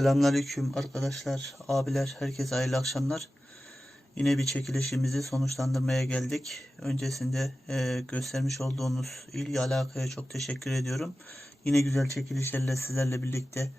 Selamünaleyküm arkadaşlar, abiler, herkese hayırlı akşamlar. Yine bir çekilişimizi sonuçlandırmaya geldik. Öncesinde e, göstermiş olduğunuz ilgi alakaya çok teşekkür ediyorum. Yine güzel çekilişlerle sizlerle birlikte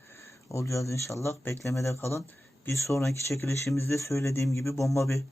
olacağız inşallah. Beklemede kalın. Bir sonraki çekilişimizde söylediğim gibi bomba bir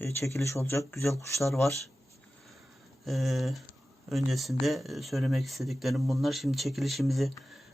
e, çekiliş olacak. Güzel kuşlar var. E, öncesinde söylemek istediklerim bunlar. Şimdi çekilişimizi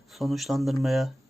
sonuçlandırmaya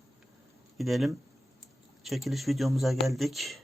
gidelim. Çekiliş videomuza geldik.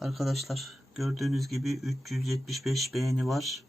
Arkadaşlar gördüğünüz gibi 375 beğeni var.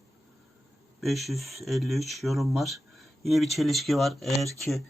553 yorum var. Yine bir çelişki var. Eğer ki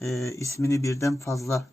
e, ismini birden fazla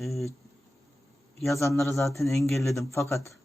e, yazanları zaten engelledim. Fakat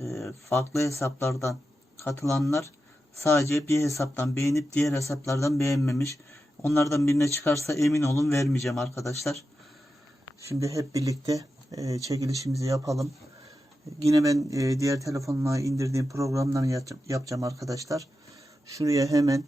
e, farklı hesaplardan katılanlar sadece bir hesaptan beğenip diğer hesaplardan beğenmemiş. Onlardan birine çıkarsa emin olun vermeyeceğim arkadaşlar. Şimdi hep birlikte e, çekilişimizi yapalım. Yine ben e, diğer telefonuma indirdiğim programdan yapacağım, arkadaşlar. Şuraya hemen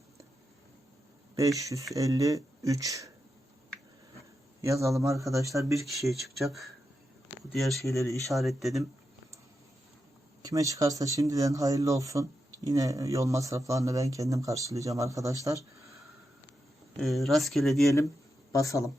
553 yazalım arkadaşlar. Bir kişiye çıkacak. Diğer şeyleri işaretledim. Kime çıkarsa şimdiden hayırlı olsun. Yine yol masraflarını ben kendim karşılayacağım arkadaşlar. E, rastgele diyelim basalım.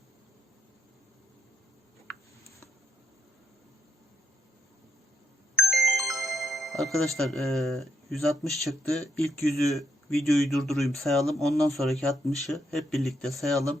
Arkadaşlar e, 160 çıktı. İlk yüzü videoyu durdurayım sayalım. Ondan sonraki 60'ı hep birlikte sayalım.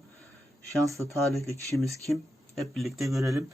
Şanslı talihli kişimiz kim? Hep birlikte görelim.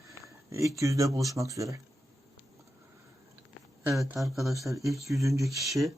İlk yüzde buluşmak üzere. Evet arkadaşlar ilk yüzüncü kişi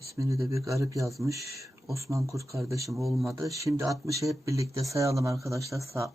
ismini de bir garip yazmış. Osman Kurt kardeşim olmadı. Şimdi 60'ı hep birlikte sayalım arkadaşlar. Sa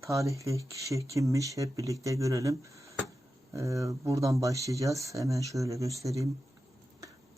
talihli kişi kimmiş hep birlikte görelim. Ee, buradan başlayacağız. Hemen şöyle göstereyim.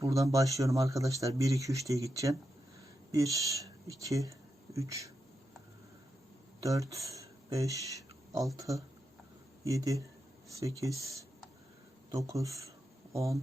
Buradan başlıyorum arkadaşlar. 1 2 3 diye gideceğim. 1 2 3 4 5 6 7 8 9 10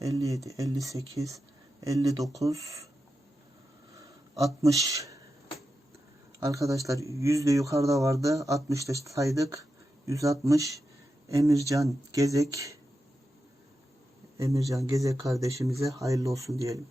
57 58 59 60 Arkadaşlar yüzde yukarıda vardı 60'da saydık 160 Emircan Gezek Emircan Gezek kardeşimize hayırlı olsun diyelim.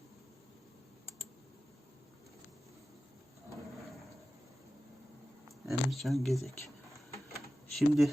Emircan Gezek. Şimdi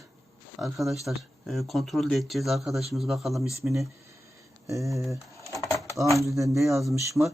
arkadaşlar e, kontrol de edeceğiz. Arkadaşımız bakalım ismini e, daha önceden ne yazmış mı?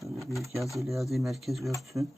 Şöyle büyük yazıyla yazayım herkes görsün.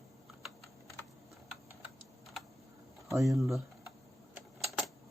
Hayırlı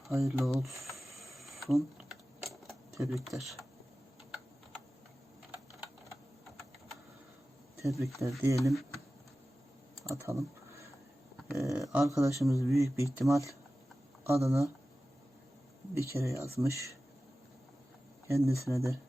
hayırlı olsun. Tebrikler. Tebrikler diyelim. Atalım. Ee, arkadaşımız büyük bir ihtimal adını bir kere yazmış. Kendisine de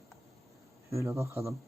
şöyle bakalım.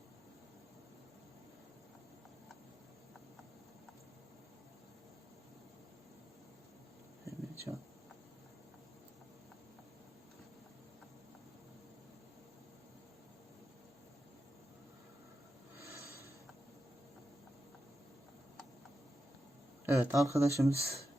Evet arkadaşımız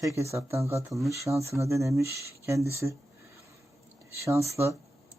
tek hesaptan katılmış. Şansını denemiş. Kendisi şanslı.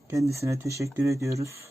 Kendisine teşekkür ediyoruz.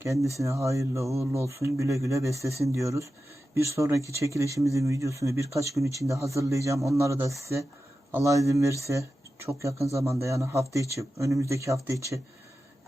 Kendisine hayırlı uğurlu olsun güle güle beslesin diyoruz. Bir sonraki çekilişimizin videosunu birkaç gün içinde hazırlayacağım. Onları da size Allah izin verirse çok yakın zamanda yani hafta içi önümüzdeki hafta içi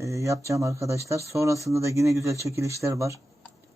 e, yapacağım arkadaşlar. Sonrasında da yine güzel çekilişler var.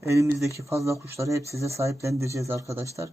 Elimizdeki fazla kuşları hep size sahiplendireceğiz arkadaşlar.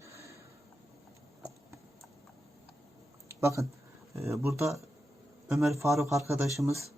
Bakın e, burada Ömer Faruk arkadaşımız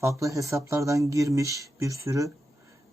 farklı hesaplardan girmiş bir sürü.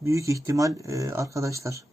Büyük ihtimal e, arkadaşlar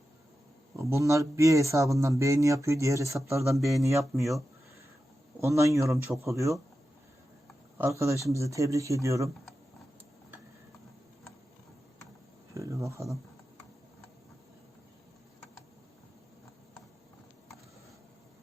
bunlar bir hesabından beğeni yapıyor. Diğer hesaplardan beğeni yapmıyor. Ondan yorum çok oluyor. Arkadaşımızı tebrik ediyorum. Şöyle bakalım.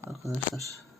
Arkadaşlar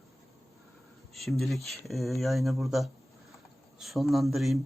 şimdilik e, yayını burada sonlandırayım.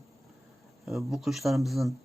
E, bu kuşlarımızın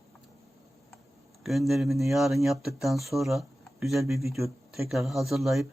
gönderimini yarın yaptıktan sonra güzel bir video tekrar hazırlayıp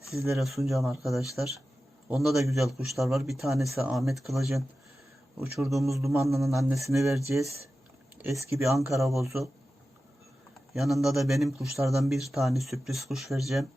sizlere sunacağım arkadaşlar. Onda da güzel kuşlar var. Bir tanesi Ahmet Kılıç'ın uçurduğumuz dumanlının annesine vereceğiz. Eski bir Ankara bozu. Yanında da benim kuşlardan bir tane sürpriz kuş vereceğim.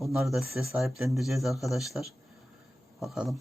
Onları da size sahiplendireceğiz arkadaşlar. Bakalım.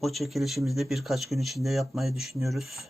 O çekilişimizde birkaç gün içinde yapmayı düşünüyoruz.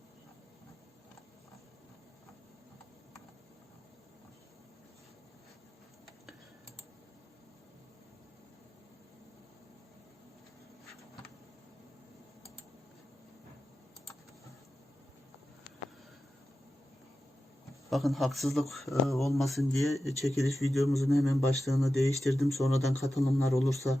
Bakın haksızlık e, olmasın diye çekiliş videomuzun hemen başlığını değiştirdim. Sonradan katılımlar olursa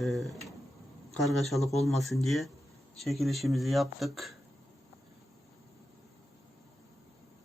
e, kargaşalık olmasın diye çekilişimizi yaptık.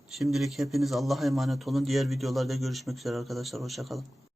Şimdilik hepiniz Allah'a emanet olun. Diğer videolarda görüşmek üzere arkadaşlar. Hoşçakalın.